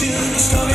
should the started.